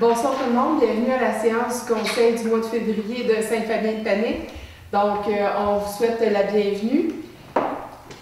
Bonsoir tout le monde, bienvenue à la séance du Conseil du mois de février de Saint-Fabien-de-Panic. Donc, euh, on vous souhaite la bienvenue.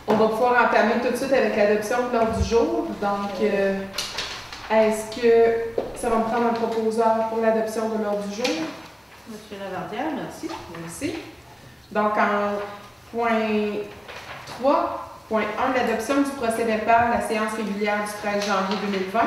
On va pouvoir entamer tout de suite avec l'adoption de l'ordre du jour. Donc, euh, est-ce que ça va me prendre un proposeur pour l'adoption de l'ordre du jour? Monsieur Lavardière, merci. Merci. Donc, en point 3, point 1, l'adoption du procès verbal de la séance régulière du 13 janvier 2020.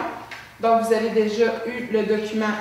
Donc, vous avez déjà eu le document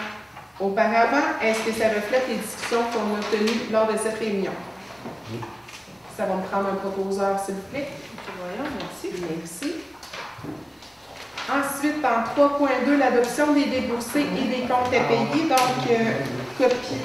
auparavant. Est-ce que ça reflète les discussions qu'on a tenues lors de cette réunion? Ça va me prendre un proposeur, s'il vous plaît. Voyant, merci. Merci. Ensuite, en 3.2, l'adoption des déboursés et des comptes à payer. Donc, euh, copie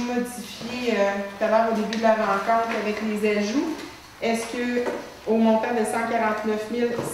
modifiée euh, tout à l'heure au début de la rencontre avec les ajouts. Est-ce que, au montant de 149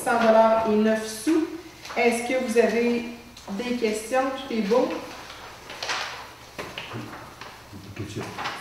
100 et 9 sous, est-ce que vous avez des questions? Tout est beau?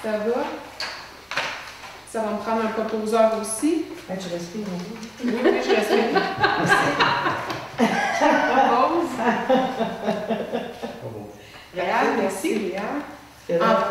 Ça va? Ça va me prendre un proposeur aussi. Ah, tu respires, oui. Oui, oui, je? Pas bon. Réal, merci, Réal. Ah.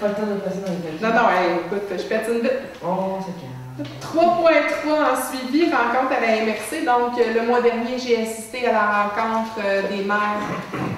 Pas le temps de passer dans les Non, non, hey, écoute, je patine vite. Oh, c'est calme. 3.3 en suivi, rencontre à la MRC. Donc, euh, le mois dernier, j'ai assisté à la rencontre euh, des maires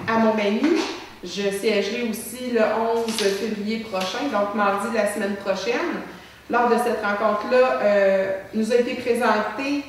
à Montmagny. Je siégerai aussi le 11 février prochain, donc mardi de la semaine prochaine. Lors de cette rencontre-là, euh, nous a été présentée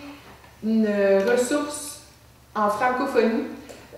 une ressource en francophonie.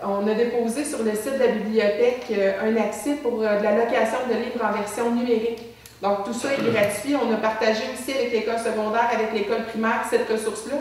On a déposé sur le site de la bibliothèque un accès pour de la location de livres en version numérique. Donc, tout ça est gratuit. On a partagé aussi avec l'école secondaire, avec l'école primaire, cette ressource-là.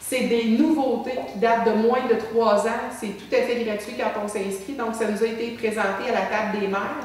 C'est des nouveautés qui datent de moins de trois ans. C'est tout à fait gratuit quand on s'inscrit. Donc, ça nous a été présenté à la table des maires.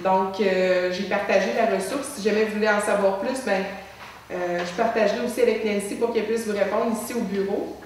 Donc, euh, j'ai partagé la ressource. Si jamais vous voulez en savoir plus, ben, euh, je partagerai aussi avec Nancy pour qu'elle puisse vous répondre ici au bureau.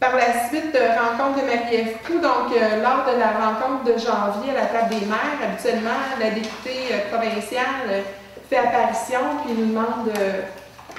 Par la suite, euh, rencontre de Marie-Ève. Donc, euh, lors de la rencontre de janvier à la table des maires, habituellement, la députée euh, provinciale fait apparition puis nous demande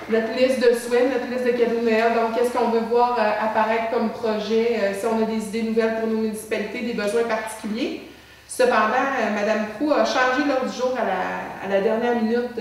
notre liste de souhaits, notre liste de cadeaux. Donc, qu'est-ce qu'on veut voir apparaître comme projet, si on a des idées nouvelles pour nos municipalités, des besoins particuliers? Cependant, Mme Proux a changé l'ordre du jour à la, dernière minute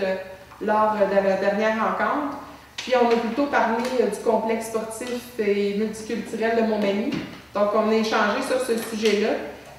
lors de la dernière rencontre. Puis on a plutôt parlé euh, du complexe sportif et multiculturel de Montmagny. Donc on a échangé sur ce sujet-là.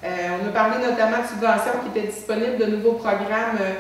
Euh, on a parlé notamment de subventions qui étaient disponibles, de nouveaux programmes euh,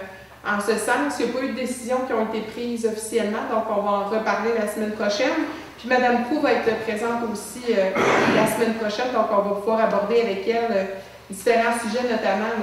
en ce sens. Il n'y a pas eu de décisions qui ont été prises officiellement, donc on va en reparler la semaine prochaine. Puis Mme Proux va être présente aussi la semaine prochaine, donc on va pouvoir aborder avec elle différents sujets, notamment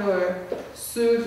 sur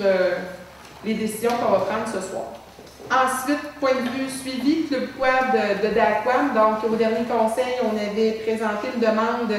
les décisions qu'on va prendre ce soir. Ensuite, point de vue suivi, Club Quad de, de. Donc, au dernier conseil, on avait présenté une demande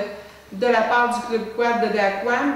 de la part du Club Quad de DAQUAM.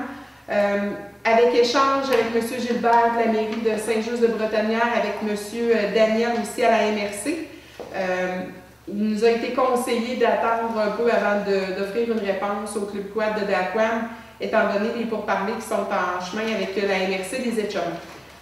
Euh, avec échange avec M. Gilbert de la mairie de Saint-Just-de-Bretonière, avec M. Daniel aussi à la MRC. Euh, il nous a été conseillé d'attendre un peu avant d'offrir une réponse au Club Quad de DAQUAM, étant donné les pourparlers qui sont en chemin avec la MRC des Etchums.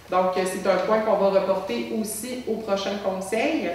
Donc, euh, c'est un point qu'on va reporter aussi au prochain conseil.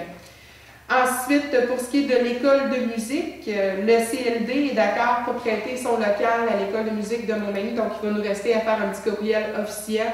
Ensuite, pour ce qui est de l'école de musique, euh, le CLD est d'accord pour prêter son local à l'école de musique de Montmagny. Donc, il va nous rester à faire un petit courriel officiel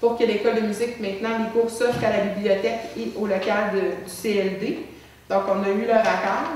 pour que l'école de musique, maintenant, les cours s'offrent à la bibliothèque et au local du CLD. Donc, on a eu leur accord.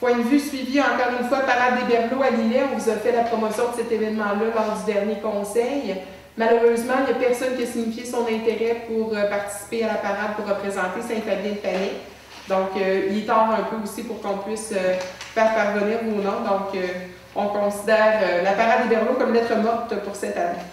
Point de vue suivi, encore une fois, Parade des Berlots à Lillet. On vous a fait la promotion de cet événement-là lors du dernier conseil. Malheureusement, il n'y a personne qui a signifié son intérêt pour euh, participer à la parade pour représenter Saint-Fabien-de-Panic. Donc, euh, il est tard un peu aussi pour qu'on puisse euh, faire parvenir vos noms. Donc, on considère la parade des Berlots comme lettre morte pour cette année.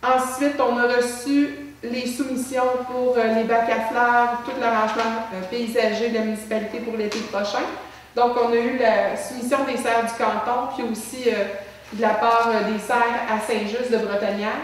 Ensuite, on a reçu les soumissions pour les bacs à fleurs, tout l'arrangement paysager de la municipalité pour l'été prochain. Donc, on a eu la soumission des serres du canton, puis aussi de la part euh, des serres à Saint-Just de Bretonière.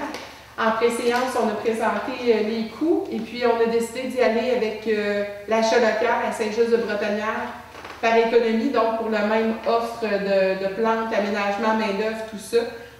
En pré-séance, on a présenté euh, les coûts et puis on a décidé d'y aller avec euh, l'achat local à Saint-Just de Bretonière par économie, donc pour la même offre de, plantes, aménagement, main-d'œuvre, tout ça.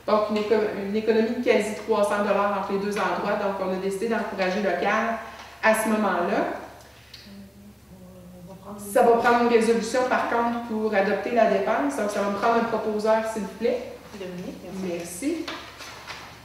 Donc, une, éco- une économie de quasi 300 entre les deux endroits. Donc, on a décidé d'encourager local à ce moment-là. Ça va prendre une résolution, par contre, pour adopter la dépense. Donc, ça va me prendre un proposeur, s'il vous plaît. Dominique, merci.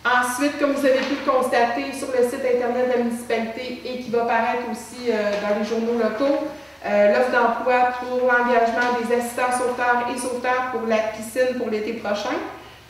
Ensuite, comme vous avez pu le constater sur le site Internet de la municipalité et qui va paraître aussi euh, dans les journaux locaux, euh, l'offre d'emploi pour l'engagement des assistants sauveteurs et sauveteurs pour la piscine pour l'été prochain.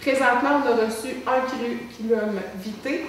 Présentement, on a reçu un curriculum vitae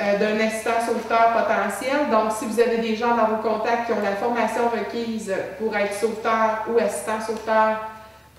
euh, d'un assistant sauveteur potentiel. Donc, si vous avez des gens dans vos contacts qui ont la formation requise pour être sauveteur ou assistant sauveteur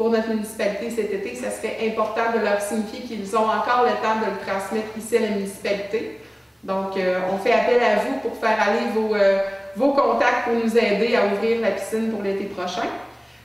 pour notre municipalité cet été, ça serait important de leur signifier qu'ils ont encore le temps de le transmettre ici à la municipalité. Donc, euh, on fait appel à vous pour faire aller vos, euh, vos contacts pour nous aider à ouvrir la piscine pour l'été prochain.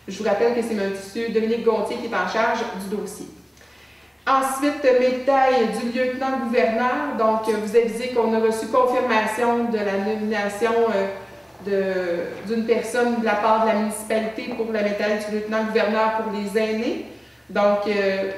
Je vous rappelle que c'est M. Dominique Gontier qui est en charge du dossier. Ensuite, médaille du lieutenant-gouverneur. Donc, vous avisez qu'on a reçu confirmation de la nomination euh, d'une personne de la part de la municipalité pour la médaille du lieutenant-gouverneur pour les aînés. Donc, euh,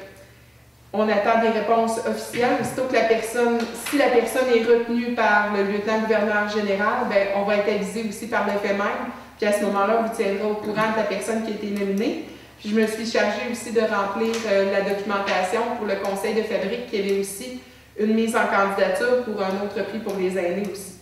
on attend des réponses officielles. Aussitôt que la personne, si la personne est retenue par le lieutenant-gouverneur général, ben, on va être avisé aussi par le FMM. Puis à ce moment-là, on vous tiendra au courant de la personne qui a été nominée. Puis je me suis chargée aussi de remplir euh, la documentation pour le conseil de fabrique qui avait aussi une mise en candidature pour un autre prix pour les aînés aussi.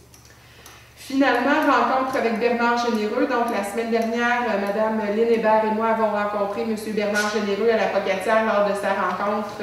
Finalement, rencontre avec Bernard Généreux. Donc, la semaine dernière, euh, Mme Lynn et moi avons rencontré M. Bernard Généreux à la Pocatière lors de sa rencontre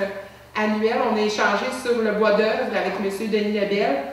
annuelle. On a échangé sur le bois d'œuvre avec M. Denis Lebel,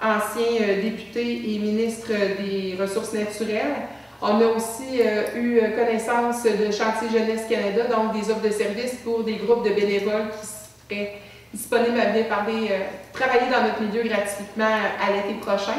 ancien euh, député et ministre des Ressources naturelles. On a aussi euh, eu connaissance de Chantier Jeunesse Canada, donc des offres de services pour des groupes de bénévoles qui seraient disponibles à venir parler, travailler dans notre milieu gratuitement à l'été prochain.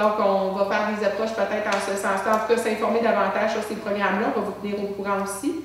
Donc, on va faire des approches peut-être en ce sens-là, en tout cas s'informer davantage sur ces programmes-là. On va vous tenir au courant aussi.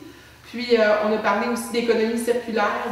Puis, euh, on a parlé aussi d'économie circulaire,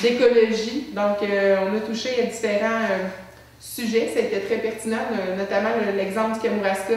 d'écologie. Donc, on a touché à différents sujets. Ça a été très pertinent, notamment l'exemple du Kamouraska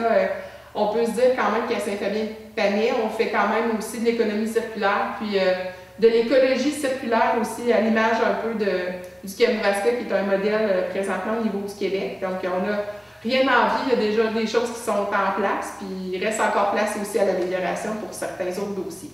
on peut se dire quand même qu'à Saint-Fabien-Panay, on fait quand même aussi de l'économie circulaire, puis euh, de l'écologie circulaire aussi, à l'image un peu du Kamouraska, qui est un modèle euh, présentement au niveau du Québec. Donc, on n'a rien envie, il y a déjà des choses qui sont en place, puis il reste encore place aussi à l'amélioration pour certains autres dossiers.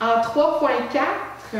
En 3.4,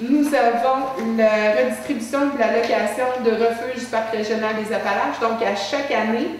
nous avons une redistribution de l'allocation de refuge du Parc régional des Appalaches. Donc, à chaque année,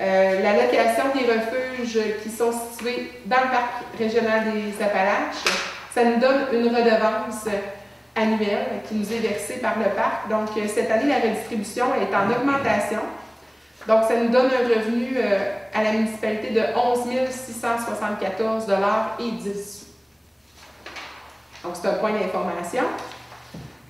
euh, la location des refuges qui sont situés dans le parc régional des Appalaches, ça nous donne une redevance annuelle qui nous est versée par le parc. Donc, euh, cette année, la redistribution est en augmentation. Donc, ça nous donne un revenu euh, à la municipalité de 11 674 et 10 Donc, c'est un point d'information.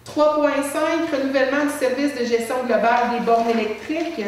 3.5, renouvellement du service de gestion globale des bornes électriques.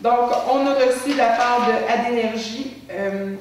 Donc, on a reçu de la part de Adénergie euh,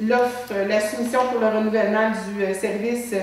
l'offre, la soumission pour le renouvellement du service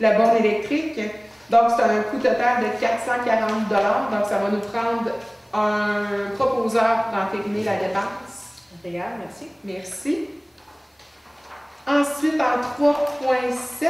la borne électrique. Donc, c'est un coût total de 440 Donc, ça va nous prendre un proposeur d'entériner la dépense. Impeccable, merci. Merci. Ensuite, en 3.7,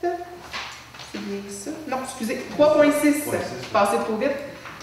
c'est bien ça? Non, excusez, 3.6, passé trop vite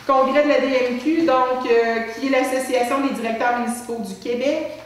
congrès de la DMQ, donc, euh, qui est l'Association des directeurs municipaux du Québec,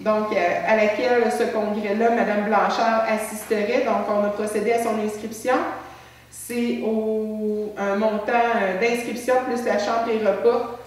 donc, euh, à laquelle ce congrès-là, Mme Blanchard assisterait. Donc, on a procédé à son inscription. C'est un montant euh, d'inscription plus la chambre et repas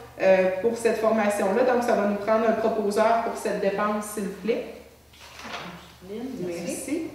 pour cette formation-là. Donc, ça va nous prendre un proposeur pour cette dépense, s'il vous plaît. Merci.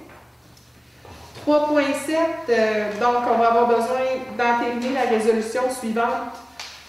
3.7, donc on va avoir besoin d'entériner la résolution suivante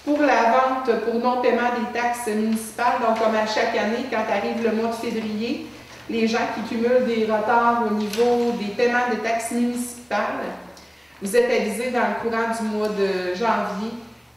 pour la vente pour non-paiement des taxes municipales, donc comme à chaque année, quand arrive le mois de février, les gens qui cumulent des retards au niveau des paiements de taxes municipales, vous êtes avisés dans le courant du mois de janvier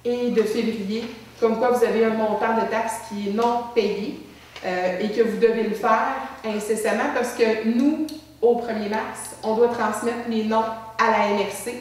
et de février, comme quoi vous avez un montant de taxes qui est non payé euh, et que vous devez le faire incessamment parce que nous, au 1er mars, on doit transmettre les noms à la MRC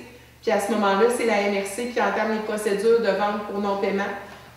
puis à ce moment-là, c'est la MRC qui entame les procédures de vente pour non-paiement.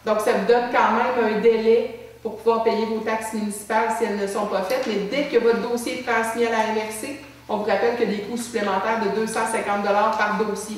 Donc, ça vous donne quand même un délai pour pouvoir payer vos taxes municipales si elles ne sont pas faites. Mais dès que votre dossier est transmis à la MRC, on vous rappelle a des coûts supplémentaires de 250 par dossier.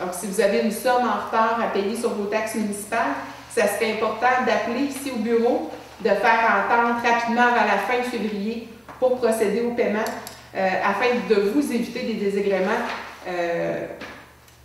Donc, si vous avez une somme en retard à payer sur vos taxes municipales, ça serait important d'appeler ici au bureau, de faire entendre rapidement à la fin février pour procéder au paiement euh, afin de vous éviter des désagréments euh,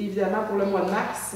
évidemment, pour le mois de mars.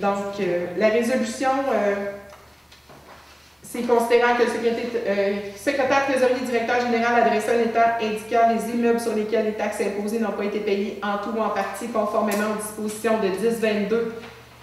Donc, euh, la résolution, euh, c'est considérant que le secrétaire, euh, secrétaire trésorier directeur général adressé un état indiquant les immeubles sur lesquels les taxes imposées n'ont pas été payées en tout ou en partie conformément aux dispositions de 1022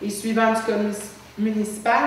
et suivant du code municipal.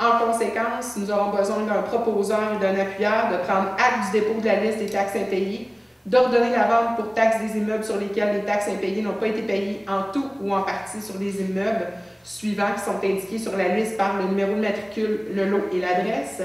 En conséquence, nous aurons besoin d'un proposeur et d'un appuyeur de prendre acte du dépôt de la liste des taxes impayées, d'ordonner la vente pour taxes des immeubles sur lesquels les taxes impayées n'ont pas été payées en tout ou en partie sur les immeubles suivants qui sont indiqués sur la liste par le numéro de matricule, le lot et l'adresse,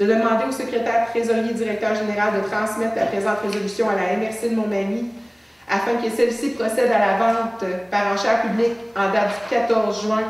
de demander au secrétaire trésorier directeur général de transmettre la présente résolution à la MRC de Montmagny afin que celle-ci procède à la vente par enchère publique en date du 14 juin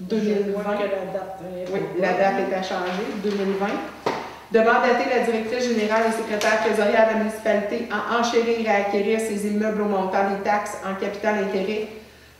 2020. que la date est Oui, la date est à changer, 2020. De mandater la directrice générale et secrétaire trésorière de la municipalité à enchérir et à acquérir ces immeubles au montant des taxes en capital intérêt,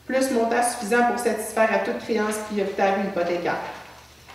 plus montant suffisant pour satisfaire à toute créance prioritaire ou hypothécaire.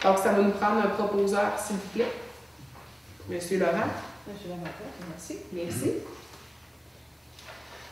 Donc, ça va nous prendre un proposeur, s'il vous plaît. Monsieur Laurent. Monsieur Lamartine, merci. Merci.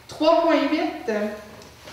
3.8, euh,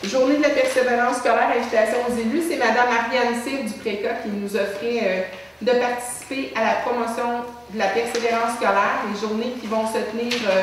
Journée de la persévérance scolaire, invitation aux élus. C'est Mme Marianne Cyr du Préca qui nous offrait euh, de participer à la promotion de la persévérance scolaire, les journées qui vont se tenir euh,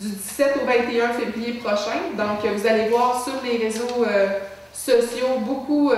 du 17 au 21 février prochain. Donc, euh, vous allez voir sur les réseaux euh, sociaux beaucoup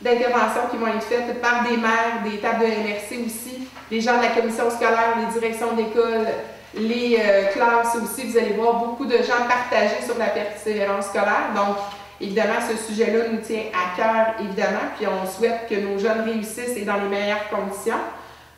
d'interventions qui vont être faites par des maires, des tables de MRC aussi, les gens de la commission scolaire, les directions d'école, les classes aussi. Vous allez voir beaucoup de gens partager sur la persévérance scolaire. Donc, évidemment, ce sujet-là nous tient à cœur, évidemment, puis on souhaite que nos jeunes réussissent et dans les meilleures conditions.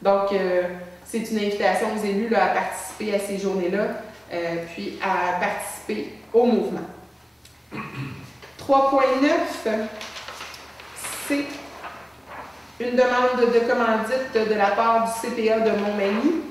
Donc, euh, c'est une invitation aux élus à participer à ces journées-là, euh, puis à participer au mouvement. 3.9, c'est une demande de commandite de la part du CPA de Montmagny,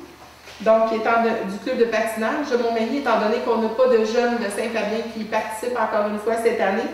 donc étant du club de patinage de Montmagny, étant donné qu'on n'a pas de jeunes de Saint-Fabien qui participent encore une fois cette année.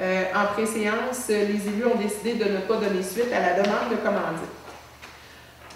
euh, en préséance, les élus ont décidé de ne pas donner suite à la demande de commandite.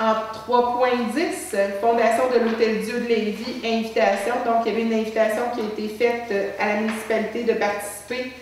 En 3.10, Fondation de l'Hôtel-Dieu de Lévis, invitation. Donc, il y avait une invitation qui a été faite euh, à la municipalité de participer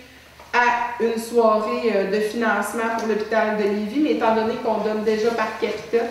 à une soirée euh, de financement pour l'hôpital de Lévis, mais étant donné qu'on donne déjà par capita,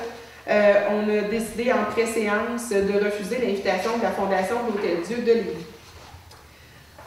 euh, on a décidé en préséance de refuser l'invitation de la Fondation de l'Hôtel-Dieu de Lévis.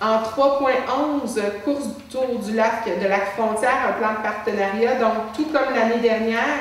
En 3.11, course tour du lac, de lac frontière, un plan de partenariat. Donc, tout comme l'année dernière,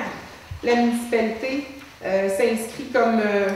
la municipalité euh, s'inscrit comme euh,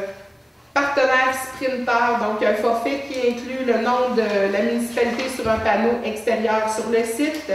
partenaire sprinter, donc un forfait qui inclut le nom de la municipalité sur un panneau extérieur sur le site,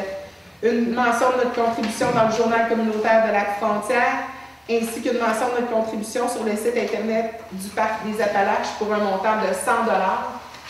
une mention de notre contribution dans le journal communautaire de lac frontière, ainsi qu'une mention de notre contribution sur le site Internet du Parc des Appalaches pour un montant de 100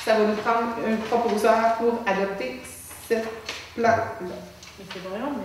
Ça va nous prendre un proposeur pour adopter ce plan-là.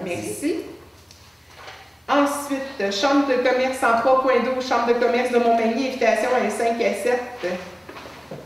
Merci. Merci. Ensuite, Chambre de commerce en 3.12, Chambre de commerce de Montmagny, invitation à un 5 à 7.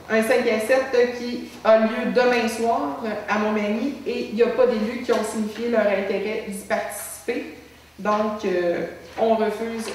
Un 5 à 7 qui a lieu demain soir à Montmagny et il n'y a pas d'élus qui ont signifié leur intérêt d'y participer. Donc, euh, on refuse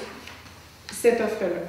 cette offre-là.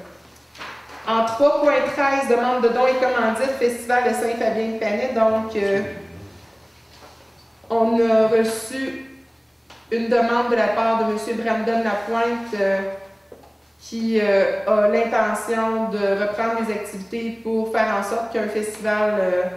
En 3.13, demande de dons et commandites, Festival de Saint-Fabien-de-Panay. Donc, euh, on a reçu une demande de la part de M. Brandon Lapointe euh, qui euh, a l'intention de reprendre les activités pour faire en sorte qu'un festival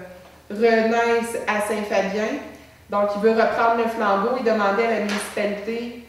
renaisse à Saint-Fabien. Donc, il veut reprendre le flambeau. Il demandait à la municipalité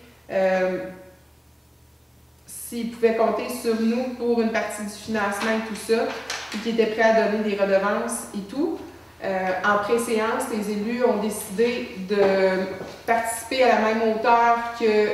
euh, s'il pouvait compter sur nous pour une partie du financement et tout ça, puis qu'il était prêt à donner des redevances et tout. Euh, en préséance, les élus ont décidé de participer à la même hauteur que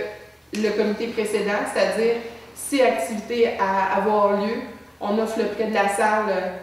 le comité précédent, c'est-à-dire si activité à avoir lieu, on offre le prêt de la salle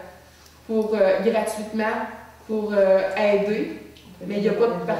pour euh, gratuitement pour euh, aider. Mais il y a pas de par-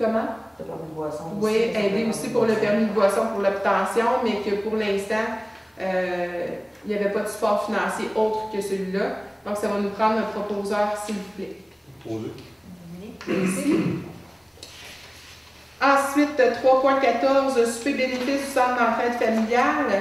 Comment? T'as parlé de boisson. Oui, aider aussi pour le permis de boisson pour l'obtention, mais que pour l'instant, euh, il n'y avait pas de support financier autre que celui-là. Donc, ça va nous prendre un proposeur, s'il vous plaît. Posé. Merci. Ensuite, 3.14, souper bénéfice du centre d'entraide familiale.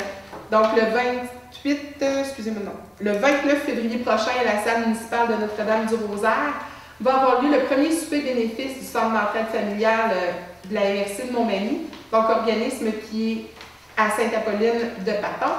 Donc, le 28, euh, excusez-moi, non, le 29 février prochain, à la salle municipale de Notre-Dame du Rosaire, va avoir lieu le premier souper bénéfice du centre d'entraide familiale euh, de la MRC de Montmagny, donc organisme qui est à Sainte-Apolline de Paton,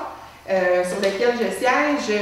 euh, sur lequel je siège.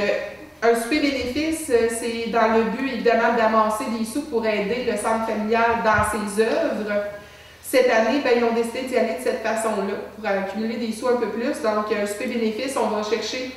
Un souper bénéfice, euh, c'est dans le but évidemment d'amasser des sous pour aider le centre familial dans ses œuvres. Cette année, ben, ils ont décidé d'y aller de cette façon-là pour accumuler des sous un peu plus. Donc, un souper bénéfice, on va chercher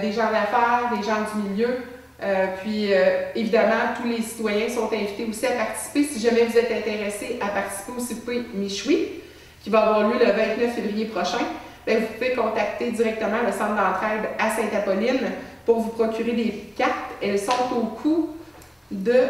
des gens d'affaires, des gens du milieu. Euh, puis, euh, évidemment, tous les citoyens sont invités aussi à participer. Si jamais vous êtes intéressé à participer au souper Michoui, qui va avoir lieu le 29 février prochain, ben, vous pouvez contacter directement le centre d'entraide à Sainte-Apolline pour vous procurer des cartes. Elles sont au coût de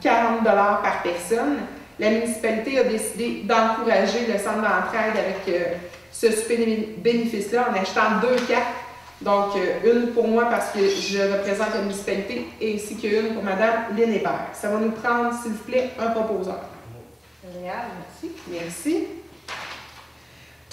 40 par personne. La municipalité a décidé d'encourager le centre d'entraide avec euh, ce bénéfice-là en achetant deux cartes. Donc, euh, une pour moi parce que je représente la municipalité ainsi qu'une pour Mme Lynn Hébert. Ça va nous prendre, s'il vous plaît, un proposeur. Réal, merci. Merci.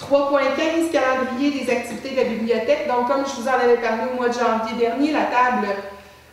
3.15, calendrier des activités de la bibliothèque. Donc, comme je vous en avais parlé au mois de janvier dernier, la table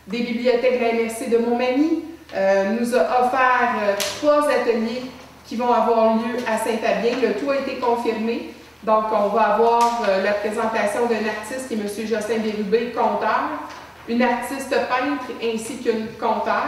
des bibliothèques de la MRC de Montmagny euh, nous a offert euh, trois ateliers qui vont avoir lieu à Saint-Fabien. Le tout a été confirmé. Donc, on va avoir euh, la présentation d'un artiste qui est M. Jocelyn Bérubé, conteur, une artiste peintre ainsi qu'une conteur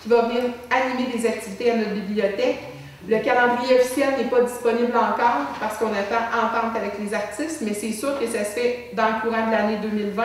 qui va venir animer des activités à notre bibliothèque. Le calendrier officiel n'est pas disponible encore parce qu'on attend entente avec les artistes, mais c'est sûr que ça se fait dans le courant de l'année 2020.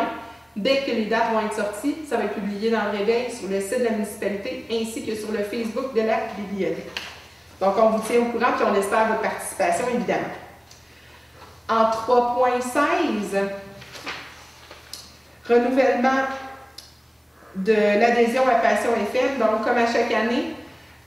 Dès que les dates vont être sorties, ça va être publié dans le réveil sur le site de la municipalité ainsi que sur le Facebook de la bibliothèque. Donc, on vous tient au courant et on espère votre participation, évidemment. En 3.16, renouvellement de l'adhésion à Passion FM. Donc, comme à chaque année,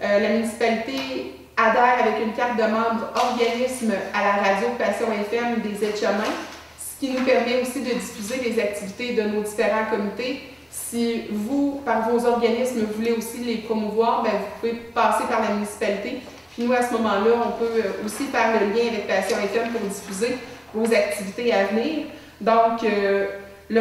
euh, la municipalité adhère avec une carte de membre organisme à la radio Passion FM des aides-chemins, ce qui nous permet aussi de diffuser les activités de nos différents comités. Si vous, par vos organismes, voulez aussi les promouvoir, ben, vous pouvez passer par la municipalité. Puis nous, à ce moment-là, on peut aussi faire le lien avec Passion FM pour diffuser vos activités à venir. Donc, euh, le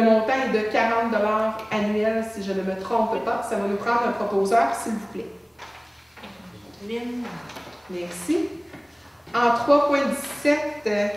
montant est de 40 annuels, si je ne me trompe pas. Ça va nous prendre un proposeur, s'il vous plaît. Lynn. Merci. En 3.17, euh,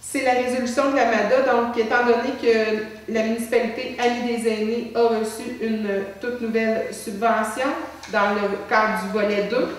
c'est la résolution de la MADA. Donc, étant donné que la municipalité Amis des aînés a reçu une toute nouvelle subvention dans le cadre du volet 2,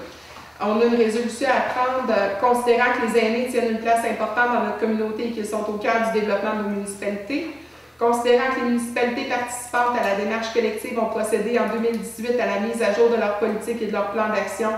on a une résolution à prendre, euh, considérant que les aînés tiennent une place importante dans notre communauté et qu'ils sont au cœur du développement de nos municipalités. Considérant que les municipalités participantes à la démarche collective ont procédé en 2018 à la mise à jour de leur politique et de leur plan d'action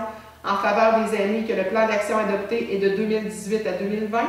en faveur des aînés, que le plan d'action adopté est de 2018 à 2020.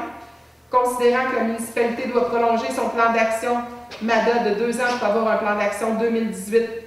Considérant que la municipalité doit prolonger son plan d'action MADA de deux ans pour avoir un plan d'action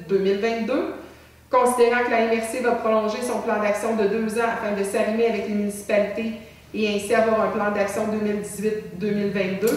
2018-2022. Considérant que la MRC va prolonger son plan d'action de deux ans afin de s'arrimer avec les municipalités et ainsi avoir un plan d'action 2018-2022,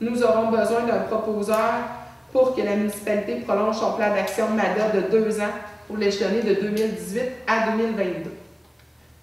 nous aurons besoin d'un proposeur pour que la municipalité prolonge son plan d'action MADA de deux ans pour l'échelonner de 2018 à 2022.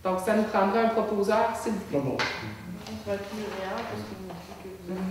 Donc, ça nous prendra un proposeur, s'il vous plaît. Bon,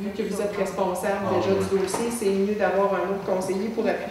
Vu que vous êtes responsable déjà du dossier, c'est mieux d'avoir un autre conseiller pour appuyer.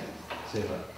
c'est vrai.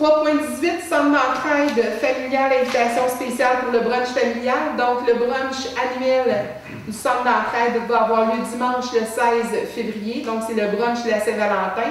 3.18, centre d'entraide familiale, invitation spéciale pour le brunch familial. Donc, le brunch annuel du centre d'entraide va avoir lieu dimanche le 16 février. Donc, c'est le brunch de la Saint-Valentin.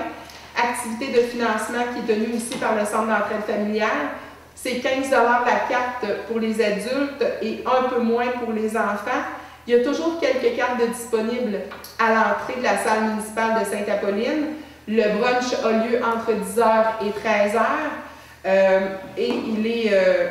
Activité de financement qui est tenue ici par le centre d'entraide familiale. C'est 15 la carte pour les adultes et un peu moins pour les enfants. Il y a toujours quelques cartes disponibles à l'entrée de la salle municipale de Sainte-Apolline. Le brunch a lieu entre 10h et 13h euh, et il est euh,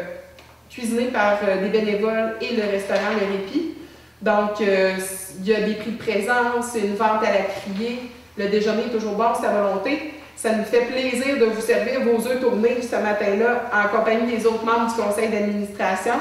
cuisiné par euh, des bénévoles et le restaurant Le Répit. Donc, il y a des prix de présence, une vente à la criée. Le déjeuner est toujours bon, c'est à volonté. Ça nous fait plaisir de vous servir vos œufs tournés ce matin-là en compagnie des autres membres du conseil d'administration.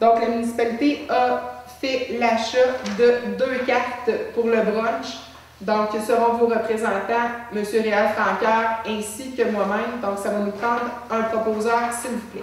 Donc, la municipalité a fait l'achat de deux cartes pour le brunch. Donc, seront vos représentants, M. Réal Franqueur ainsi que moi-même. Donc, ça va nous prendre un proposeur, s'il vous plaît.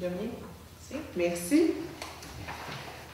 Dominique. Merci. Merci.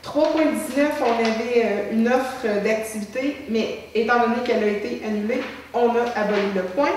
3.19, on avait euh, une offre d'activité, mais étant donné qu'elle a été annulée, on a aboli le point.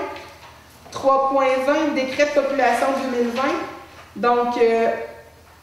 3.20, décret de population 2020. Donc, euh,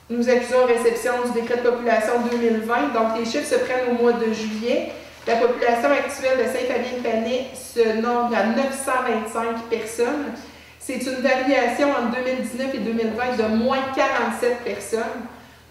Nous accusons réception du décret de population 2020. Donc, les chiffres se prennent au mois de juillet. La population actuelle de Saint-Fabien-Panay se nombre à 925 personnes. C'est une variation entre 2019 et 2020 de moins 47 personnes.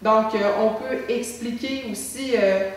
Donc, euh, on peut expliquer aussi euh,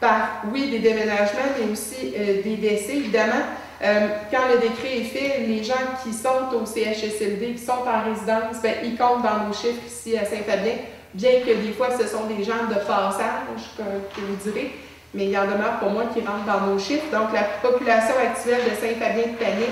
par, oui, des déménagements, mais aussi euh, des décès, évidemment. Quand le décret est fait, les gens qui sont au CHSLD, qui sont en résidence, ben, ils comptent dans nos chiffres ici à Saint-Fabien, bien que des fois ce sont des gens de passage, que, que vous direz, mais il y en demeure pour moi qui rentrent dans nos chiffres. Donc la population actuelle de Saint-Fabien-de-Panic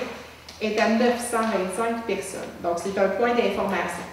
est à 925 personnes. Donc c'est un point d'information.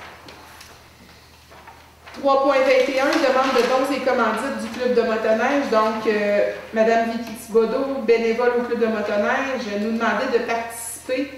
3.21, demande de dons et commandites du club de motoneige. Donc, euh, Madame Vicky Thibodeau, bénévole au club de motoneige, nous demandait de participer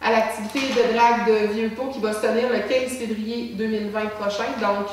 à l'activité de drague de Vieux-Pont qui va se tenir le 15 février 2020 prochain. Donc,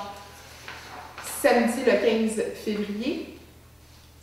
samedi le 15 février.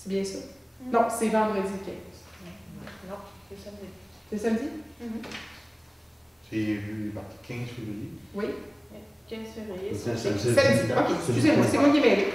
C'est bien ça? Non, c'est vendredi le 15. Non, c'est samedi. C'est samedi? C'est marqué 15 février. Oui. 15 février. C'est- samedi. c'est- Samedi. OK, excusez-moi, c'est moi qui ai mêlé.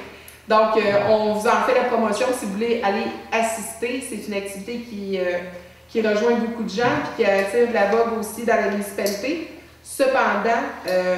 Donc, euh, on vous en fait la promotion si vous voulez aller assister. C'est une activité qui, euh, qui rejoint beaucoup de gens et qui attire de la vogue aussi dans la municipalité. Cependant, euh,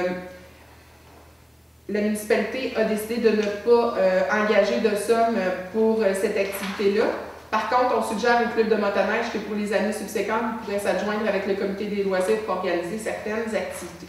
la municipalité a décidé de ne pas euh, engager de somme pour euh, cette activité-là. Par contre, on suggère au club de motoneige que pour les années subséquentes, vous pourrez s'adjoindre avec le comité des loisirs pour organiser certaines activités.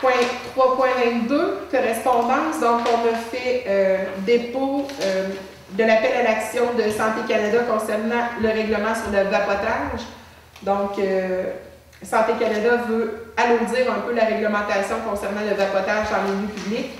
Point 3.22, correspondance. Donc, on a fait euh, dépôt euh, de l'appel à l'action de Santé Canada concernant le règlement sur le vapotage. Donc, euh, Santé Canada veut alourdir un peu la réglementation concernant le vapotage dans les lieux publics,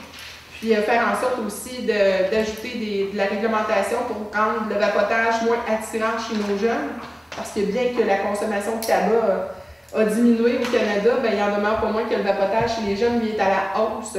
puis euh, faire en sorte aussi d'ajouter de la réglementation pour rendre le vapotage moins attirant chez nos jeunes, parce que bien que la consommation de tabac euh, a diminué au Canada, ben, il en demeure pas moins que le vapotage chez les jeunes est à la hausse.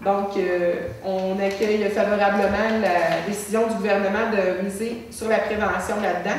Donc, euh, on accueille favorablement la décision du gouvernement de miser sur la prévention là-dedans.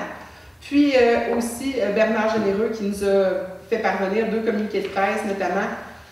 Puis aussi Bernard Généreux qui nous a fait parvenir deux communiqués de presse, notamment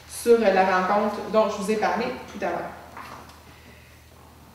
sur euh, la rencontre dont je vous ai parlé tout à l'heure.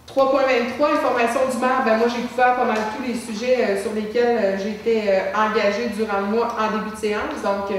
3.23, information du maire. Ben, moi, j'ai couvert pas mal tous les sujets euh, sur lesquels euh, j'ai été euh, engagée durant le mois en début de séance. Donc,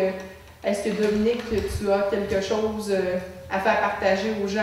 est-ce que Dominique, tu as quelque chose à faire partager aux gens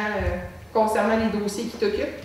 concernant les dossiers qui t'occupent?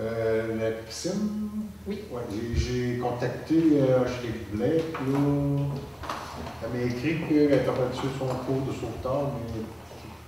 Euh, la piscine? Oui. Ouais, j'ai- contacté chez Blais. Elle m'a écrit qu'elle était reçue son cours de sauveteur, mais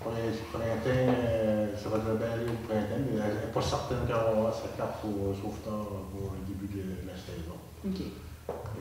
pour le printemps, euh, ça va bien aller au printemps, mais elle n'est pas certaine qu'elle va avoir sa carte pour euh, sauveteur pour le début de la saison. OK.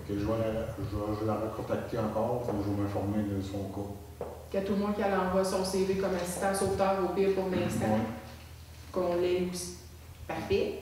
Que je vais la, je la recontacter encore, faut que je vais m'informer de son cas. Qu'à tout le monde qu'elle envoie son CV comme assistant sauveteur au pire pour l'instant, Ouais. qu'on l'ait aussi. Parfait.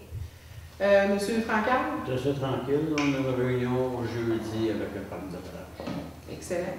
Euh, Monsieur Francard? Ça tranquille, on a une réunion jeudi avec le parc d'attrape. Excellent.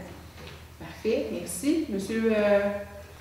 Parfait, merci. Monsieur euh,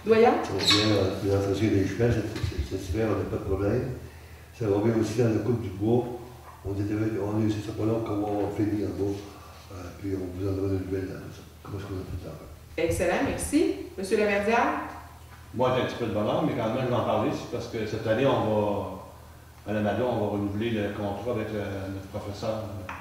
Doyon? Ça va bien, euh, l'entretien des chemins, cet hiver, on n'a pas de problème. Ça va bien aussi dans la coupe du bois. On était, on est aussi ça pas long comment on va finir en bas. Euh, puis on vous en donne une nouvelle dans ça. Comment est-ce qu'on a fait ça? Excellent, merci. Monsieur Laverdière? Moi, j'ai un petit peu de bonheur, mais quand même, je vais en parler, c'est parce que cette année, on va, à la Mado, on va renouveler le contrat avec le- notre professeur euh,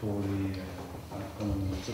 pour les. euh, comment on dit ça,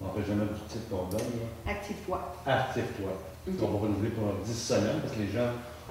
on ne jamais du titre qu'on donne. Active-toi. Active-toi. OK. On va renouveler pour 10 semaines parce que les gens,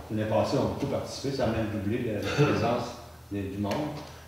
l'année passée, ont beaucoup participé. Ça a même doublé la, la présence des- du monde.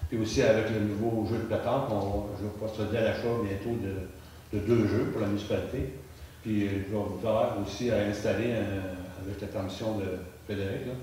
Puis aussi avec le nouveau jeu de pétanque, on va, je vais procéder à l'achat bientôt de, de deux jeux pour la municipalité. Puis euh, je vais vous faire aussi à installer, un- avec la permission de Frédéric, là,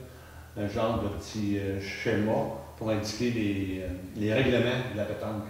un genre de petit euh, schéma pour indiquer les, euh, les règlements de la pétanque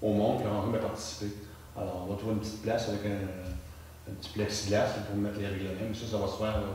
au monde qui ont envie de participer. Alors, on va trouver une petite place avec un, un petit plexiglas pour mettre les règlements, mais ça, ça va se faire là,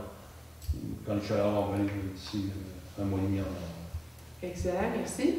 quand les chaleurs vont venir d'ici euh, un mois et demi en avant. Excellent, merci.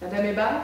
Madame Hébert?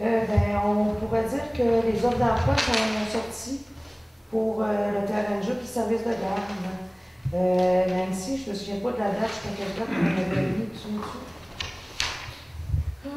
Euh, ben, on pourrait dire que les offres d'emploi sont sorties pour euh, le terrain de jeu et le service de garde. Euh, Nancy, je me souviens pas de la date, jusqu'à quelle date on avait mis,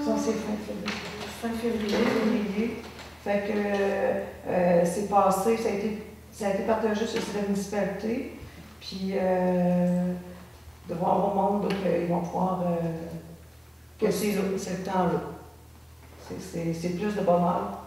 Ça, c'est fin février. Fin février, février. Fait que euh, c'est passé, ça a, été, ça a été partagé sur la municipalité. Puis euh, de voir au monde donc, euh, ils vont pouvoir que c'est le temps-là. C'est- plus de bonheur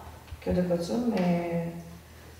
que de coutume, mais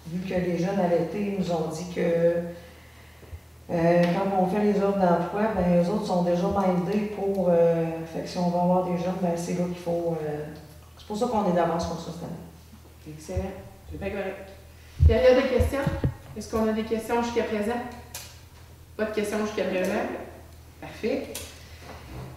vu que les jeunes à l'été nous ont dit que euh, quand on fait les offres d'emploi, ben, eux autres sont déjà mindés pour. euh, fait que si on va avoir des jeunes, ben, c'est là qu'il faut. euh, c'est pour ça qu'on est d'avance comme ça cette année. Excellent. C'est bien correct. Période de questions? Est-ce qu'on a des questions jusqu'à présent? Pas de questions jusqu'à présent? Parfait.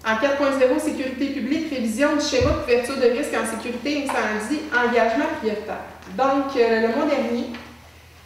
En 4.0, sécurité publique, révision du schéma de couverture de risque en sécurité incendie, engagement prioritaire. Donc, le mois dernier,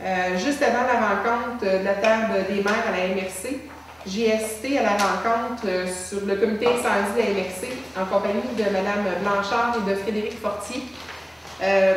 euh, juste avant la rencontre de la table des maires à la MRC, j'ai assisté à la rencontre euh, sur le comité incendie de la MRC en compagnie de Mme Blanchard et de Frédéric Fortier, euh,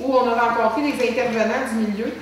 où on a rencontré des intervenants du milieu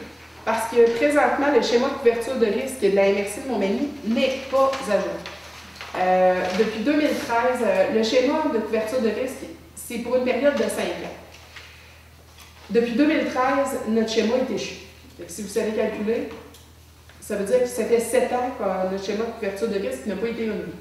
parce que présentement, le schéma de couverture de risque de la MRC de Montmagny n'est pas à jour. Depuis 2013, euh, le schéma de couverture de risque, c'est pour une période de 5 ans. Depuis 2013, notre schéma est échu. Si vous savez calculer, ça veut dire que ça fait 7 ans que notre schéma de couverture de risque n'a pas été renouvelé.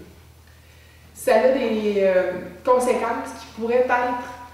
Ça a des euh, conséquences qui pourraient être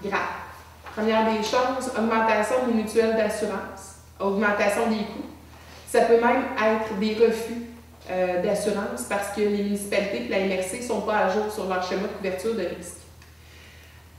graves. Première des choses, augmentation des mutuelles d'assurance, augmentation des coûts. Ça peut même être des refus euh, d'assurance parce que les municipalités et la MRC ne sont pas à jour sur leur schéma de couverture de risque.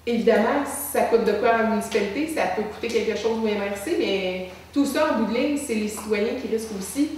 Évidemment, ça coûte de quoi à la municipalité, ça peut coûter quelque chose au MRC, mais tout ça, en bout de ligne, c'est les citoyens qui risquent aussi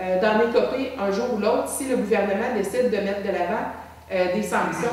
euh, d'en écoper un jour ou l'autre si le gouvernement décide de mettre de l'avant euh, des sanctions.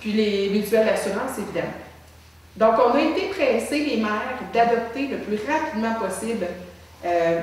Puis les mutuelles d'assurance, évidemment. Donc, on a été pressés, les maires, d'adopter le plus rapidement possible, euh,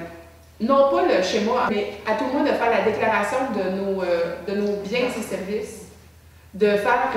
non pas le schéma, mais à tout le de faire la déclaration de nos, de nos biens et services, de faire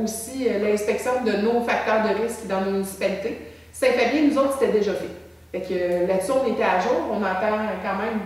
aussi l'inspection de nos facteurs de risque dans nos municipalités. Saint-Fabien, nous autres, c'était déjà fait. Fait que euh, là-dessus, on était à jour. On attend quand même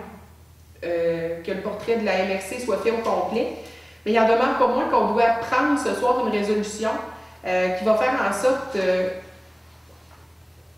euh, que le portrait de la MRC soit fait au complet. Mais il en demeure pas moins qu'on doit prendre ce soir une résolution euh, qui va faire en sorte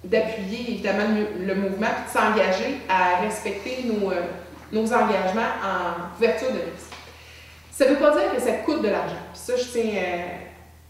d'appuyer évidemment le, mouvement et de s'engager à respecter nos, nos engagements en couverture de risque. Ça ne veut pas dire que ça coûte de l'argent. Ça, je tiens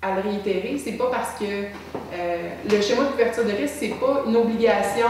à le réitérer. C'est pas parce que le schéma de couverture de risque, c'est pas une obligation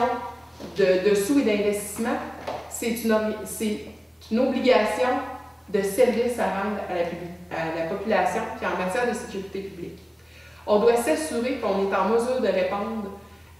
de, sous et d'investissement. C'est une, une obligation de service à rendre à la, à la population puis en matière de sécurité publique. On doit s'assurer qu'on est en mesure de répondre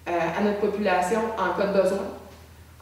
euh, à notre population en cas de besoin,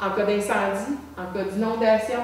en cas d'incendie, en cas d'inondation,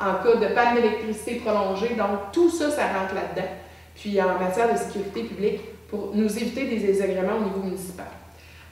en cas de panne d'électricité prolongée. Donc, tout ça, ça rentre là-dedans. Puis, en matière de sécurité publique, pour nous éviter des désagréments au niveau municipal.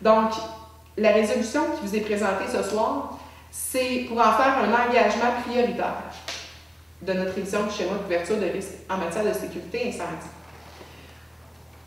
Donc, la résolution qui vous est présentée ce soir, c'est pour en faire un engagement prioritaire de notre révision du schéma de couverture de risque en matière de sécurité incendie.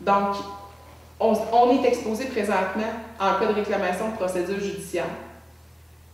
Donc, on, est exposé présentement en cas de réclamation de procédure judiciaire.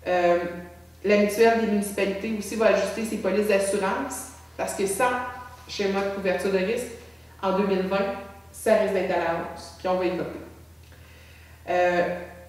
Euh, la mutuelle des municipalités aussi va ajuster ses polices d'assurance parce que sans schéma de couverture de risque, en 2020, ça risque d'être à la hausse, puis on va y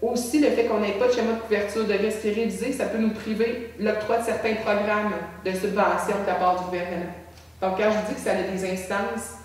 aussi, le fait qu'on n'ait pas de schéma de couverture de risque révisé, ça peut nous priver l'octroi de certains programmes de subvention de la part du gouvernement. Donc, quand je vous dis que ça a des instances,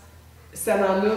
ça en a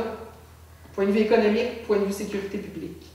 point de vue économique, point de vue sécurité publique.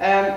Euh,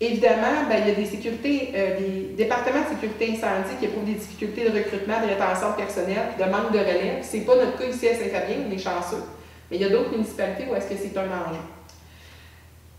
évidemment, ben, il y a des sécurités, euh, des départements de sécurité incendie qui éprouvent des difficultés de recrutement, de rétention personnelle, de manque de relève. C'est pas notre cas ici à Saint-Fabien, on est chanceux. Mais il y a d'autres municipalités où est-ce que c'est un enjeu.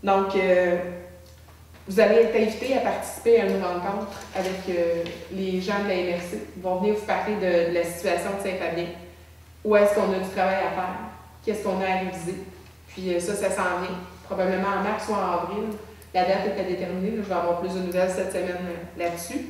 Donc, euh, vous allez être invités à participer à une rencontre avec euh, les gens de la MRC. Ils vont venir vous parler de, la situation de Saint-Fabien. Où est-ce qu'on a du travail à faire? Qu'est-ce qu'on a à réviser? Puis euh, ça, ça s'en vient. Probablement en mars ou en avril. La date est à déterminer. Je vais avoir plus de nouvelles cette semaine euh, là-dessus.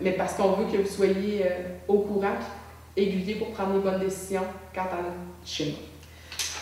Mais parce qu'on veut que vous soyez au courant, aiguillés pour prendre les bonnes décisions quant à notre schéma.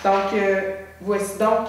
Donc, euh, voici donc,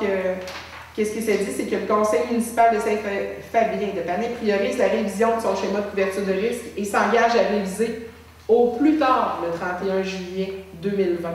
qu'est-ce qui s'est dit, c'est que le conseil municipal de Saint-Fabien de Panay priorise la révision de son schéma de couverture de risque et s'engage à réviser au plus tard le 31 juillet 2020.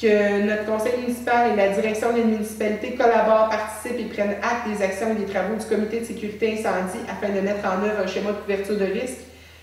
Que notre conseil municipal et la direction des municipalités collaborent, participent et prennent acte des actions et des travaux du comité de sécurité incendie afin de mettre en œuvre un schéma de couverture de risque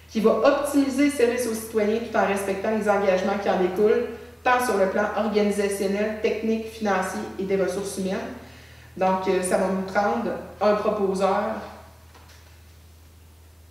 qui va optimiser le service aux citoyens tout en respectant les engagements qui en découlent, tant sur le plan organisationnel, technique, financier et des ressources humaines. Donc, euh, ça va nous prendre un proposeur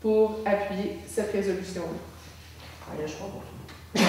pour appuyer cette résolution-là. Ah.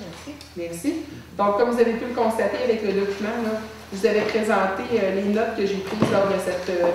Merci. Merci. Donc, comme vous avez pu le constater avec le document, là, je vous avais présenté euh, les notes que j'ai prises lors de cette euh,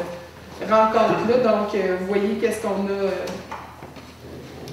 rencontre-là. Donc, euh, vous voyez qu'est-ce qu'on a euh,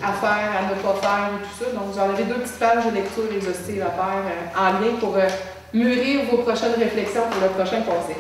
à faire, à ne pas faire et tout ça. Donc, vous en avez deux petites pages de lecture exhaustive à faire euh, en lien pour euh, mûrir vos prochaines réflexions pour le prochain conseil.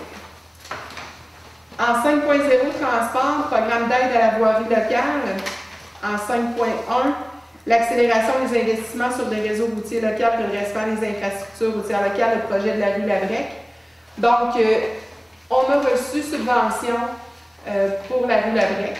En 5.0, transport, programme d'aide à la voirie locale. En 5.1, l'accélération des investissements sur des réseaux routiers locaux pour le respect des infrastructures routières locales, le projet de la rue Labrec. Donc, euh, on a reçu subvention euh, pour la rue Labrec.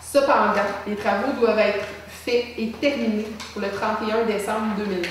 Cependant, les travaux doivent être faits et terminés pour le 31 décembre 2020.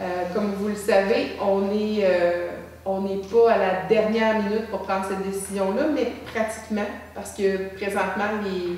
Euh, comme vous le savez, on euh, on n'est pas à la dernière minute pour prendre cette décision-là, mais pratiquement, parce que présentement, les,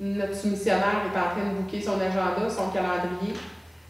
notre soumissionnaire est en train de booker son agenda, son calendrier.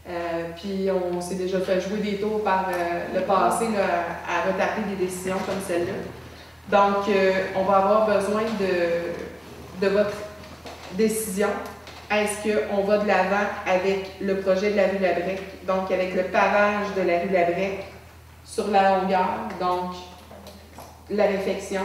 Euh, puis on s'est déjà fait jouer des tours par le passé là, à retarder des décisions comme celle-là. Donc, on va avoir besoin de, de votre décision. Est-ce qu'on va de l'avant avec le projet de la rue Labrec, donc avec le pavage de la rue Labrec sur la longueur, donc la réfection.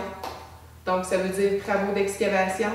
Donc, ça veut dire travaux d'excavation,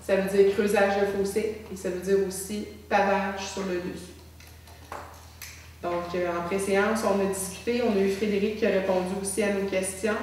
ça veut dire creusage de fossé et ça veut dire aussi pavage sur le dessus. Donc, euh, en pré-séance, on a discuté, on a eu Frédéric qui a répondu aussi à nos questions.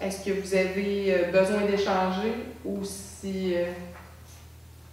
Est-ce que vous avez euh, besoin d'échanger ou si euh,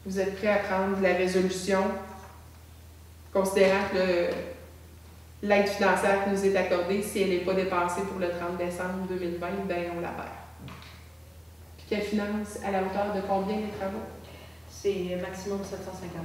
vous êtes prêt à prendre la résolution, considérant que l'aide financière qui nous est accordée, si elle n'est pas dépensée pour le 30 décembre 2020, ben on la perd. Puis qu'elle finance à la hauteur de combien les travaux? C'est maximum 750 000.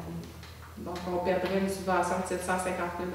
Donc, on perdrait une subvention de 750 000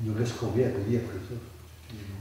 Il nous reste combien à payer après ça?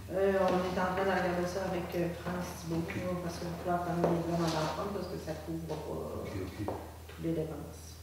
Euh, on est en train de regarder ça avec euh, France Thibault, parce que le plan famille est vraiment d'entendre parce que ça ne couvre pas ok. toutes les dépenses.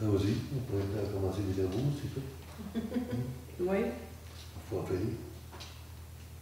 Allons-y, on pourrait commencer les travaux, c'est tout. Oui. Il faut en finir.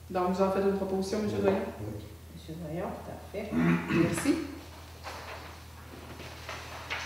Donc, vous en faites une proposition, M. Doyon? Oui. Monsieur Vaillant, tout à fait. Merci.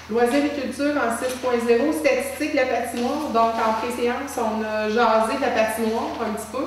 Loisirs et culture en 6.0, statistique de la patinoire. Donc, en pré-séance, on a jasé de la patinoire un petit peu.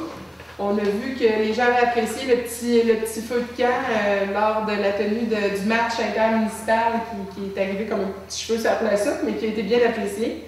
On a vu que les gens avaient apprécié le petit, le petit feu de camp euh, lors de la tenue du match intermunicipal qui, qui est arrivé comme un petit cheveu sur la place, mais qui a été bien apprécié.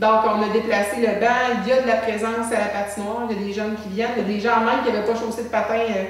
Donc, on a déplacé le banc, il y a de la présence à la patinoire, il y a des jeunes qui viennent, il y a des gens même qui n'avaient pas chaussé de patin euh,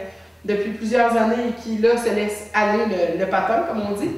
depuis plusieurs années et qui, là, se laissent aller le, le patin, comme on dit.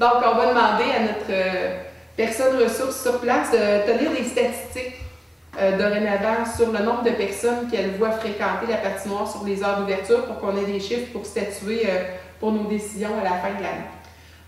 Donc, on va demander à notre euh, personne ressource sur place de tenir des statistiques euh, dorénavant sur le nombre de personnes qu'elle voit fréquenter la patinoire sur les heures d'ouverture pour qu'on ait des chiffres pour statuer euh, pour nos décisions à la fin de l'année.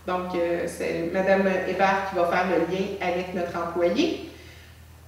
Donc, c'est Mme Hébert qui va faire le lien avec notre employé.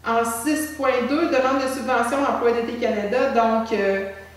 En 6.2, demande de subvention Emploi d'été Canada. Donc,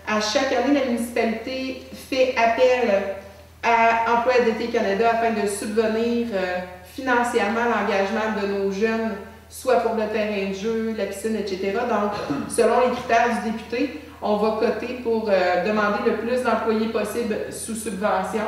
à chaque année, la municipalité fait appel à Emploi d'été Canada afin de subvenir euh, financièrement l'engagement de nos jeunes, soit pour le terrain de jeu, la piscine, etc. Donc, selon les critères du député, on va coter pour euh, demander le plus d'employés possible sous subvention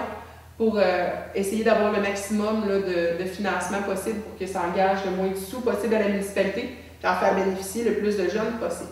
pour euh, essayer d'avoir le maximum là, de, de financement possible pour que ça engage le moins de sous possible à la municipalité et en faire bénéficier le plus de jeunes possible.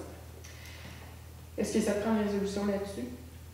Est-ce que ça prend une résolution là-dessus?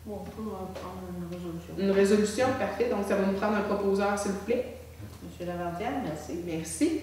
Bon, on peut en prendre une résolution. Une résolution, parfait. Donc, ça va nous prendre un proposeur, s'il vous plaît. Monsieur Lavandière, merci. Merci.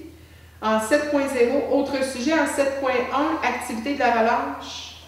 En 7.0, autre sujet, en 7.1, activité de la relâche.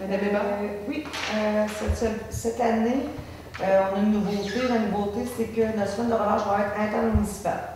Madame Hébert? Euh, oui, euh, cette, cette année, euh, on a une nouveauté. La nouveauté, c'est que notre semaine de relâche va être intermunicipale.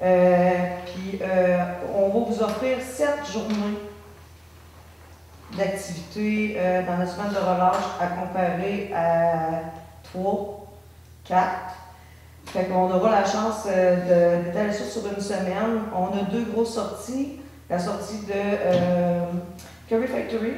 Euh, puis, euh, on va vous offrir sept journées d'activité euh, dans notre semaine de relâche à comparer à trois, quatre. Fait qu'on aura la chance euh, d'étaler ça sur une semaine. On a deux grosses sorties. La sortie de euh, Curry Factory,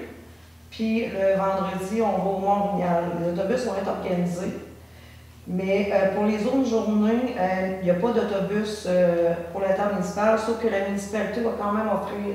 Puis le vendredi, on va au Mont-Royal. Les autobus vont être organisés. Mais euh, pour les autres journées, il n'y a pas d'autobus pour la table municipale, sauf que la municipalité va quand même offrir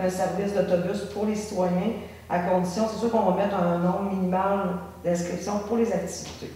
un service d'autobus pour les citoyens, à condition, c'est sûr qu'on va mettre un nombre minimal d'inscriptions pour les activités.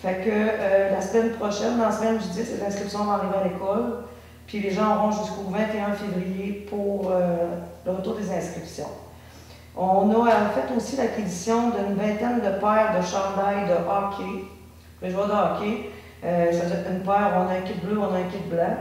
Fait que euh, la semaine prochaine, dans la semaine du 10, les inscriptions vont arriver à l'école, puis les gens auront jusqu'au 21 février pour euh, le retour des inscriptions. On a fait aussi l'acquisition d'une vingtaine de paires de chandails de hockey, les joueurs de hockey. Euh, ça veut dire une paire, on a un kit bleu, on a un kit blanc.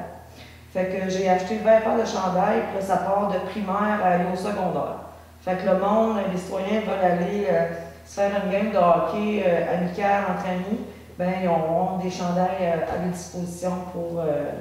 Fait que j'ai acheté 20 paires de chandails, puis ça part de primaire à aller au secondaire. Fait que le monde, les citoyens veulent aller euh, se faire une game de hockey euh, amical entre amis, ben ils auront des chandails euh, à leur disposition pour, euh,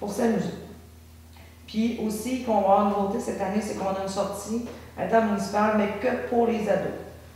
pour s'amuser. Puis aussi, qu'on va avoir une nouveauté cette année, c'est qu'on a une sortie à la table municipale, mais que pour les ados.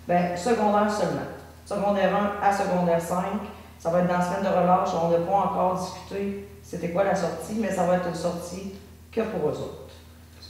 Ben, secondaire seulement. Secondaire 1 à secondaire 5. Ça va être dans la semaine de relâche. On n'a pas encore discuté c'était quoi la sortie, mais ça va être une sortie que pour eux autres.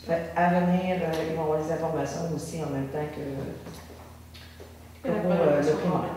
Fait, à venir, euh, ils vont avoir les informations aussi en même temps que, que pour euh, le primaire.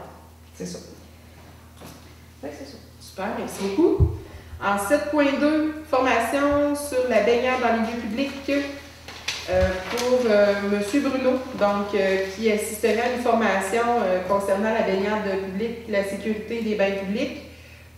C'est ça. Fait que c'est ça. Super, merci beaucoup. En 7.2, formation sur la baignade dans les lieux publics euh, pour euh, M. Bruno, donc euh, qui assisterait à une formation euh, concernant la baignade publique, la sécurité des bains publics.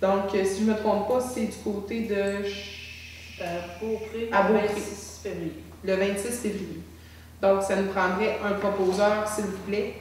Donc, euh, si je ne me trompe pas, c'est du côté de ch- À Beaupré, À le Beaupré. 26 février. le 26 février. Donc, ça nous prendrait un proposeur, s'il vous plaît.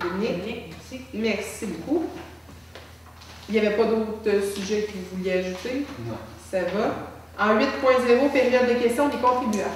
Dominique? Merci. Merci beaucoup. Il n'y avait pas d'autres sujets que vous vouliez ajouter? Non. Ça va. En 8.0, période de questions des contribuables.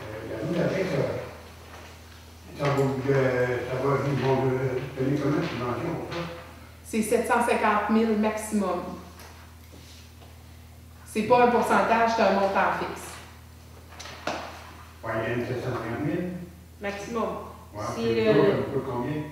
Euh, La ça, va, euh, ils C'est 750 000 maximum. C'est pas un pourcentage, c'est un montant fixe. Il y a une 750 000. Maximum. Ouais, Si le- un peu- combien?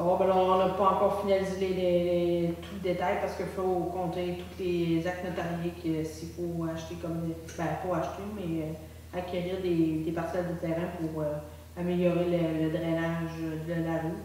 Oh, ben là, on n'a pas encore finalisé les, les- les- tout le détail parce qu'il faut compter tous les actes notariés que s'il faut acheter comme des. Ben, pas acheter, mais euh, acquérir des, des parcelles de terrain pour euh, améliorer le, le drainage de la rue.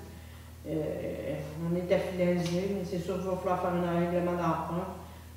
Euh, on est à finaliser, mais c'est sûr qu'il va falloir faire un règlement d'emprunt.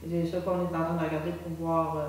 C'est ça qu'on est en train de regarder pour voir euh,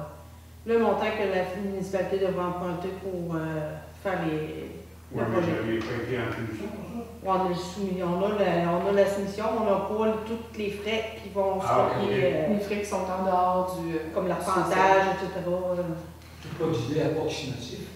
le montant que la municipalité devra emprunter pour euh, faire les, Ouais, le mais projet. pas été en solution pour ça? On a, le soumis- on, a la, on a la soumission, on n'a pas tous les frais qui vont se Ah, euh, Les frais qui sont en dehors du. comme l'arpentage, etc. C'est pas d'idée approximative.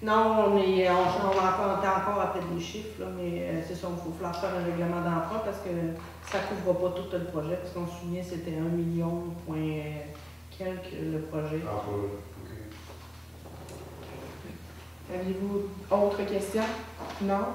Non, on, est, on, on va encore, on est encore à peine des chiffres, là, mais euh, c'est ça, il faut falloir faire un règlement d'emprunt parce que ça ne couvre pas tout le projet, parce qu'on se souvient c'était un million point quelques le projet. Ah, pas, ok. Aviez-vous autre question? Non?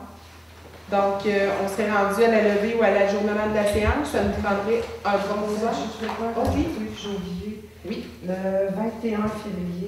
Donc, euh, on serait rendu à la levée ou à l'ajournement de la séance. Ça nous prendrait un proposeur. Je sais pas, Oh, oui. j'ai oublié. Oui. Le 21 février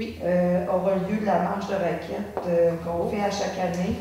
Oui. euh, aura lieu la marche de raquettes euh, qu'on fait à chaque année.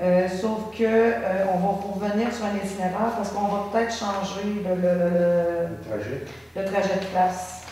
Euh, sauf que euh, on va revenir sur un itinéraire parce qu'on va peut-être changer le, le- le- Le trajet. le trajet de place.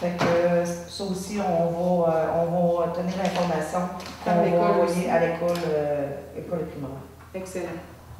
Fait que ça aussi, on va, euh, on va tenir l'information Par qu'on va l'école à l'école euh, école primaire. Excellent.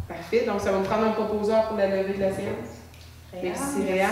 Parfait. Donc, ça va nous prendre un proposeur pour la levée de la séance. Merci, Réal.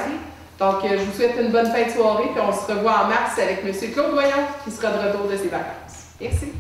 Donc, euh, je vous souhaite une bonne fin de soirée, puis on se revoit en mars avec M. Claude Voyant, qui sera de retour de ses vacances. Merci.